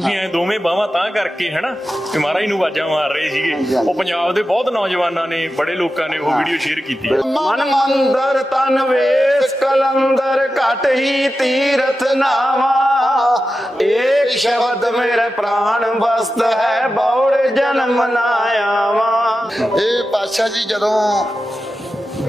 ਤੁਸੀਂ ਐ ਦੋਵੇਂ ਬਾਹਾਂ ਤਾਂ ਕਰਕੇ ਹਨਾ ਕਿ ਮਹਾਰਾਜ ਨੂੰ ਆਵਾਜ਼ਾਂ ਮਾਰ ਰਹੇ ਸੀਗੇ। ਉਹ ਪੰਜਾਬ ਦੇ ਬਹੁਤ ਨੌਜਵਾਨਾਂ ਨੇ ਬੜੇ ਲੋਕਾਂ ਨੇ ਉਹ ਵੀਡੀਓ ਸ਼ੇਅਰ ਕੀਤੀ ਹੈ। ਮਨ ਮੰਦਰ ਤਨ ਵੇਸ ਕਲੰਦਰ ਘਟ ਹੀ ਤੀਰਥ ਨਾਵਾ। ਏਕ ਸ਼ਬਦ ਮੇਰੇ ਪ੍ਰਾਣ ਬਸਤ ਹੈ ਬੌੜ ਜਨਮ ਨਾ ਆਵਾ। ਇਹ ਪਾਤਸ਼ਾਹ ਜੀ ਜਦੋਂ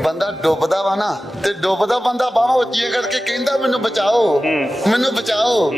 ਬੰਦਾ ਡੁੱਬਦਾ ਵਾ ਨਾ ਤੇ ਡੁੱਬਦਾ ਬੰਦਾ ਬਾਹਾਂ ਉੱਚੀਆਂ ਕਰਕੇ ਕਹਿੰਦਾ ਮੈਨੂੰ ਬਚਾਓ ਮੈਨੂੰ ਬਚਾਓ।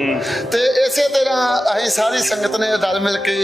ਤੇ ਇਸੇ ਤਰ੍ਹਾਂ ਅਸੀਂ ਸਾਰੀ ਸੰਗਤ ਨੇ ਰਲ ਮਿਲ ਕੇ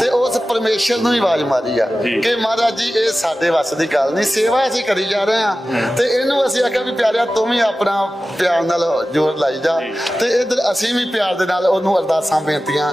ਤੇ ਉਸ ਪਰਮੇਸ਼ਰ ਨੂੰ ਹੀ ਆਵਾਜ਼ ਮਾਰੀ ਆ। ਕਿ ਮਹਾਰਾਜ ਜੀ ਇਹ ਸਾਡੇ ਵੱਸ ਦੀ ਗੱਲ ਨਹੀਂ ਸੇਵਾ ਅਸੀਂ ਕਰੀ ਜਾ ਰਹੇ ਆ ਤੇ ਇਹਨੂੰ ਅਸੀਂ ਆਖਿਆ ਵੀ ਪਿਆਰਿਆ ਤੂੰ ਵੀ ਆਪਣਾ ਪਿਆਰ ਨਾਲ ਜ਼ੋਰ ਲਾਈ ਜਾ। ਤੇ ਇਧਰ ਅਸੀਂ ਵੀ ਪਿਆਰ ਦੇ ਨਾਲ ਉਹਨੂੰ ਅਰਦਾਸਾਂ ਬੇਨਤੀਆਂ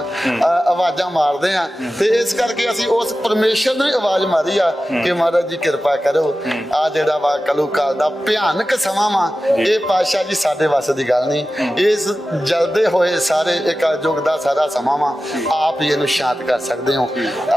ਆਵਾਜ਼ਾਂ ਮਾਰਦੇ ਆ ਤੇ ਇਸ ਕਰਕੇ ਅਸੀਂ ਉਸ ਪਰਮੇਸ਼ਰ ਨੂੰ ਹੀ ਆਵਾਜ਼ ਮਾਰੀ ਆ ਕਿ ਮਹਾਰਾਜ ਜੀ ਕਿਰਪਾ ਕਰੋ। ਆ ਜਿਹੜਾ ਵਾ ਕਲੂ ਕਾਲ ਦਾ ਭਿਆਨਕ ਸਮਾਂ ਵਾ। ਇਹ ਪਾਤਸ਼ਾਹ ਜੀ ਸਾਡੇ ਵੱਸ ਦੀ ਗੱਲ ਨਹੀਂ। ਇਸ ਜਲਦੇ ਹੋਏ ਸਾਰੇ ਇੱਕ ਯੁੱਗ ਦਾ ਸਾਰਾ ਸਮਾਂ ਵਾ ਆਪ ਹੀ ਇਹਨੂੰ ਸ਼ਾਂਤ ਕਰ ਸਕਦੇ ਹੋ।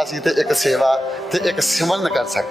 ਅਸੀਂ ਤੇ ਇੱਕ ਸੇਵਾ ਤੇ ਇੱਕ ਸਿਮਰਨ ਕਰ ਸਕਦੇ